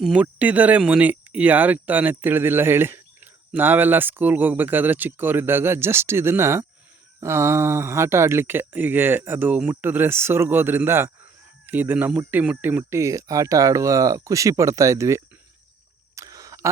ಮುಟ್ಟಿದರೆ ಮುನಿ, ಯಾರಿಗೆ ತಾನೇ ತಿಳಿದಿಲ್ಲ ಹೇಳಿ. ನಾವೆಲ್ಲ ಸ್ಕೂಲ್ಗೆ ಹೋಗ್ಬೇಕಾದ್ರೆ ಚಿಕ್ಕವರಿದ್ದಾಗ ಜಸ್ಟ್ ಇದನ್ನು ಆಟ ಆಡಲಿಕ್ಕೆ, ಹೀಗೆ ಅದು ಮುಟ್ಟಿದ್ರೆ ಸೊರಗೋದ್ರಿಂದ ಇದನ್ನು ಮುಟ್ಟಿ ಮುಟ್ಟಿ ಮುಟ್ಟಿ ಆಟ ಆಡುವ ಖುಷಿ ಪಡ್ತಾ ಇದ್ವಿ.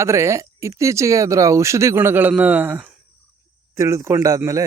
ಆದರೆ ಇತ್ತೀಚೆಗೆ ಅದರ ಔಷಧಿ ಗುಣಗಳನ್ನು ತಿಳಿದುಕೊಂಡಾದಮೇಲೆ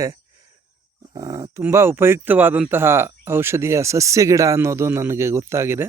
ತುಂಬ ಉಪಯುಕ್ತವಾದಂತಹ ಔಷಧಿಯ ಸಸ್ಯ ಗಿಡ ಅನ್ನೋದು ನನಗೆ ಗೊತ್ತಾಗಿದೆ.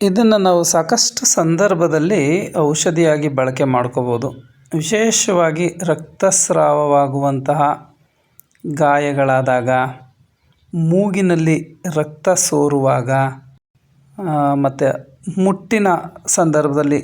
ಇದನ್ನು ನಾವು ಸಾಕಷ್ಟು ಸಂದರ್ಭದಲ್ಲಿ ಔಷಧಿಯಾಗಿ ಬಳಕೆ ಮಾಡ್ಕೋಬೋದು. ವಿಶೇಷವಾಗಿ ರಕ್ತಸ್ರಾವವಾಗುವಂತಹ ಗಾಯಗಳಾದಾಗ, ಮೂಗಿನಲ್ಲಿ ರಕ್ತ ಸೋರುವಾಗ ಮತ್ತು ಮುಟ್ಟಿನ ಸಂದರ್ಭದಲ್ಲಿ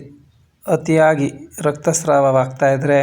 ಅತಿಯಾಗಿ ರಕ್ತಸ್ರಾವವಾಗ್ತಾ ಇದ್ದರೆ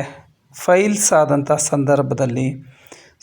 ಫೈಲ್ಸ್ ಆದಂಥ ಸಂದರ್ಭದಲ್ಲಿ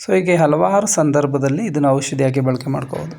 ಸೊ ಹೀಗೆ ಹಲವಾರು ಸಂದರ್ಭದಲ್ಲಿ ಇದನ್ನು ಔಷಧಿಯಾಗಿ ಬಳಕೆ ಮಾಡ್ಕೋಬೋದು.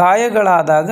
ಗಾಯಗಳಾದಾಗ,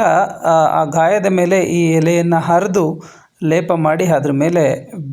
ಆ ಗಾಯದ ಮೇಲೆ ಈ ಎಲೆಯನ್ನು ಹರಿದು ಲೇಪ ಮಾಡಿ ಅದ್ರ ಮೇಲೆ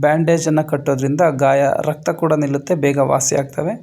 ಬ್ಯಾಂಡೇಜನ್ನು ಕಟ್ಟೋದ್ರಿಂದ ಗಾಯ, ರಕ್ತ ಕೂಡ ನಿಲ್ಲುತ್ತೆ, ಬೇಗ ವಾಸಿ ಆಗ್ತವೆ.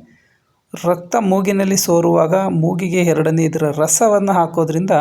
ರಕ್ತ ಮೂಗಿನಲ್ಲಿ ಸೋರುವಾಗ ಮೂಗಿಗೆ ಎರಡನೇ ಇದರ ರಸವನ್ನು ಹಾಕೋದ್ರಿಂದ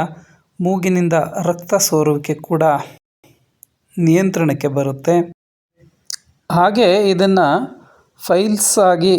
ಮೂಗಿನಿಂದ ರಕ್ತ ಸೋರುವಿಕೆ ಕೂಡ ನಿಯಂತ್ರಣಕ್ಕೆ ಬರುತ್ತೆ. ಹಾಗೆ ಇದನ್ನು ಫೈಲ್ಸ್ ಆಗಿ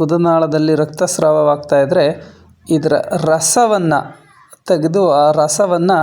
ಗುದನಾಳದಲ್ಲಿ ರಕ್ತಸ್ರಾವವಾಗ್ತಾ ಇದ್ದರೆ ಇದರ ರಸವನ್ನು ತೆಗೆದು ಆ ರಸವನ್ನು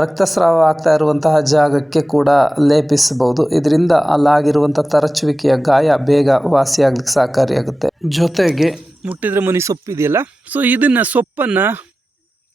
ರಕ್ತಸ್ರಾವ ಆಗ್ತಾ ಇರುವಂತಹ ಜಾಗಕ್ಕೆ ಕೂಡ ಲೇಪಿಸಬಹುದು. ಇದರಿಂದ ಅಲ್ಲಾಗಿರುವಂಥ ತರಚುವಿಕೆಯ ಗಾಯ ಬೇಗ ವಾಸಿಯಾಗಲಿಕ್ಕೆ ಸಹಕಾರಿಯಾಗುತ್ತೆ. ಜೊತೆಗೆ ಮುಟ್ಟಿದ್ರೆ ಮನಿ ಸೊಪ್ಪಿದೆಯಲ್ಲ? ಸೊ ಇದನ್ನು ಸೊಪ್ಪನ್ನು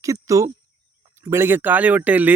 ಕಿತ್ತು ಬೆಳಗ್ಗೆ ಖಾಲಿ ಹೊಟ್ಟೆಯಲ್ಲಿ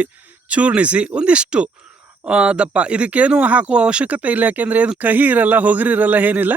ಚೂರ್ಣಿಸಿ ಒಂದಿಷ್ಟು ದಪ್ಪ. ಇದಕ್ಕೇನು ಹಾಕುವ ಅವಶ್ಯಕತೆ ಇಲ್ಲ, ಯಾಕೆಂದರೆ ಏನು ಕಹಿ ಇರಲ್ಲ, ಹೊಗರಿ ಇರಲ್ಲ, ಏನಿಲ್ಲ.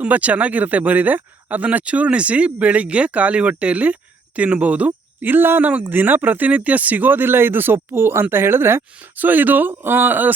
ತುಂಬ ಚೆನ್ನಾಗಿರುತ್ತೆ ಬರಿದೆ. ಅದನ್ನು ಚೂರ್ಣಿಸಿ ಬೆಳಿಗ್ಗೆ ಖಾಲಿ ಹೊಟ್ಟೆಯಲ್ಲಿ ತಿನ್ಬೋದು. ಇಲ್ಲ, ನಮಗೆ ದಿನ ಪ್ರತಿನಿತ್ಯ ಸಿಗೋದಿಲ್ಲ ಇದು ಸೊಪ್ಪು ಅಂತ ಹೇಳಿದ್ರೆ, ಸೊ ಇದು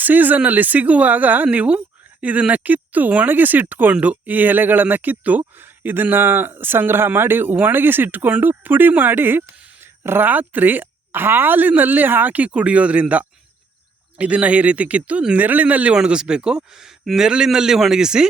ಸೀಸನ್ನಲ್ಲಿ ಸಿಗುವಾಗ ನೀವು ಇದನ್ನು ಕಿತ್ತು ಒಣಗಿಸಿ ಇಟ್ಕೊಂಡು ಈ ಎಲೆಗಳನ್ನು ಕಿತ್ತು ಇದನ್ನು ಸಂಗ್ರಹ ಮಾಡಿ ಒಣಗಿಸಿ ಇಟ್ಕೊಂಡು ಪುಡಿ ಮಾಡಿ ರಾತ್ರಿ ಹಾಲಿನಲ್ಲಿ ಹಾಕಿ ಕುಡಿಯೋದ್ರಿಂದ ಇದನ್ನು ಈ ರೀತಿ ಕಿತ್ತು ನೆರಳಿನಲ್ಲಿ ಒಣಗಿಸ್ಬೇಕು. ನೆರಳಿನಲ್ಲಿ ಒಣಗಿಸಿ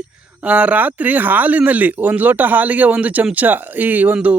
ರಾತ್ರಿ ಹಾಲಿನಲ್ಲಿ ಒಂದು ಲೋಟ ಹಾಲಿಗೆ ಒಂದು ಚಮಚ ಈ ಒಂದು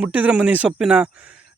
ಮುಟ್ಟಿದ್ರ ಮನಿ ಸೊಪ್ಪಿನ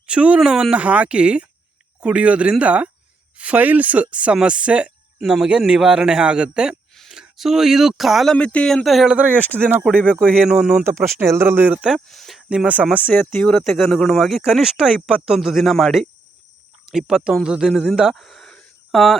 ಚೂರ್ಣವನ್ನು ಹಾಕಿ ಕುಡಿಯೋದ್ರಿಂದ ಫೈಲ್ಸ್ ಸಮಸ್ಯೆ ನಮಗೆ ನಿವಾರಣೆ ಆಗುತ್ತೆ. ಸೊ ಇದು ಕಾಲಮಿತಿ ಅಂತ ಹೇಳಿದ್ರೆ ಎಷ್ಟು ದಿನ ಕುಡಿಬೇಕು, ಏನು ಅನ್ನುವಂಥ ಪ್ರಶ್ನೆ ಎಲ್ಲರಲ್ಲೂ ಇರುತ್ತೆ. ನಿಮ್ಮ ಸಮಸ್ಯೆಯ ತೀವ್ರತೆಗೆ ಅನುಗುಣವಾಗಿ ಕನಿಷ್ಠ ಇಪ್ಪತ್ತೊಂದು ದಿನ ಮಾಡಿ. ಇಪ್ಪತ್ತೊಂದು ದಿನದಿಂದ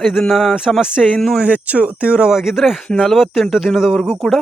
ಇದನ್ನು ಸಮಸ್ಯೆ ಇನ್ನೂ ಹೆಚ್ಚು ತೀವ್ರವಾಗಿದ್ದರೆ ನಲವತ್ತೆಂಟು ದಿನದವರೆಗೂ ಕೂಡ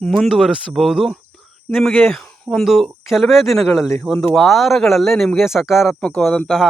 ಮುಂದುವರಿಸ್ಬೋದು ನಿಮಗೆ ಒಂದು ಕೆಲವೇ ದಿನಗಳಲ್ಲಿ, ಒಂದು ವಾರಗಳಲ್ಲೇ ನಿಮಗೆ ಸಕಾರಾತ್ಮಕವಾದಂತಹ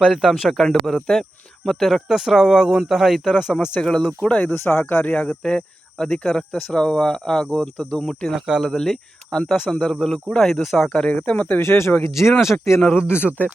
ಫಲಿತಾಂಶ ಕಂಡುಬರುತ್ತೆ. ಮತ್ತು ರಕ್ತಸ್ರಾವವಾಗುವಂತಹ ಇತರ ಸಮಸ್ಯೆಗಳಲ್ಲೂ ಕೂಡ ಇದು ಸಹಕಾರಿಯಾಗುತ್ತೆ. ಅಧಿಕ ರಕ್ತಸ್ರಾವ ಆಗುವಂಥದ್ದು ಮುಟ್ಟಿನ ಕಾಲದಲ್ಲಿ ಅಂಥ ಸಂದರ್ಭದಲ್ಲೂ ಕೂಡ ಇದು ಸಹಕಾರಿಯಾಗುತ್ತೆ. ಮತ್ತು ವಿಶೇಷವಾಗಿ ಜೀರ್ಣಶಕ್ತಿಯನ್ನು ವೃದ್ಧಿಸುತ್ತೆ.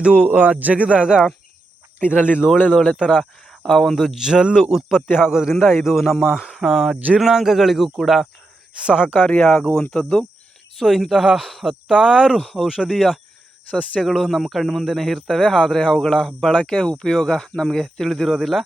ಇದು ಜಗಿದಾಗ ಇದರಲ್ಲಿ ಲೋಳೆ ಲೋಳೆ ಥರ ಆ, ಒಂದು ಜಲ್ಲು ಉತ್ಪತ್ತಿ ಆಗೋದ್ರಿಂದ ಇದು ನಮ್ಮ ಜೀರ್ಣಾಂಗಗಳಿಗೂ ಕೂಡ ಸಹಕಾರಿಯಾಗುವಂಥದ್ದು. ಸೊ, ಇಂತಹ ಹತ್ತಾರು ಔಷಧೀಯ ಸಸ್ಯಗಳು ನಮ್ಮ ಕಣ್ಣು ಮುಂದೆನೇ ಇರ್ತವೆ, ಆದರೆ ಅವುಗಳ ಬಳಕೆ ಉಪಯೋಗ ನಮಗೆ ತಿಳಿದಿರೋದಿಲ್ಲ.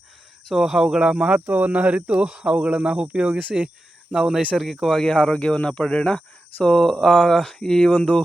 ಸೊ, ಅವುಗಳ ಮಹತ್ವವನ್ನು ಅರಿತು ಅವುಗಳನ್ನು ಉಪಯೋಗಿಸಿ ನಾವು ನೈಸರ್ಗಿಕವಾಗಿ ಆರೋಗ್ಯವನ್ನು ಪಡೆಯೋಣ. ಸೊ ಈ ಒಂದು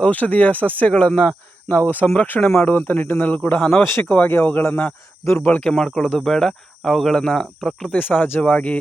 ಔಷಧೀಯ ಸಸ್ಯಗಳನ್ನು ನಾವು ಸಂರಕ್ಷಣೆ ಮಾಡುವಂಥ ನಿಟ್ಟಿನಲ್ಲೂ ಕೂಡ ಅನವಶ್ಯಕವಾಗಿ ಅವುಗಳನ್ನು ದುರ್ಬಳಕೆ ಮಾಡ್ಕೊಳ್ಳೋದು ಬೇಡ. ಅವುಗಳನ್ನು ಪ್ರಕೃತಿ ಸಹಜವಾಗಿ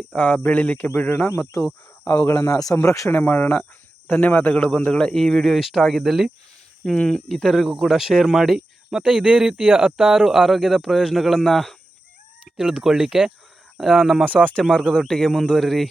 ಬೆಳೀಲಿಕ್ಕೆ ಬಿಡೋಣ ಮತ್ತು ಅವುಗಳನ್ನು ಸಂರಕ್ಷಣೆ ಮಾಡೋಣ. ಧನ್ಯವಾದಗಳು ಬಂಧುಗಳ. ಈ ವಿಡಿಯೋ ಇಷ್ಟ ಆಗಿದ್ದಲ್ಲಿ ಇತರರಿಗೂ ಕೂಡ ಶೇರ್ ಮಾಡಿ ಮತ್ತು ಇದೇ ರೀತಿಯ ಹತ್ತಾರು ಆರೋಗ್ಯದ ಪ್ರಯೋಜನಗಳನ್ನು ತಿಳಿದುಕೊಳ್ಳಿಕ್ಕೆ ನಮ್ಮ ಸ್ವಾಸ್ಥ್ಯ ಮಾರ್ಗದೊಟ್ಟಿಗೆ ಮುಂದುವರಿರಿ.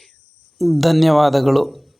ಧನ್ಯವಾದಗಳು.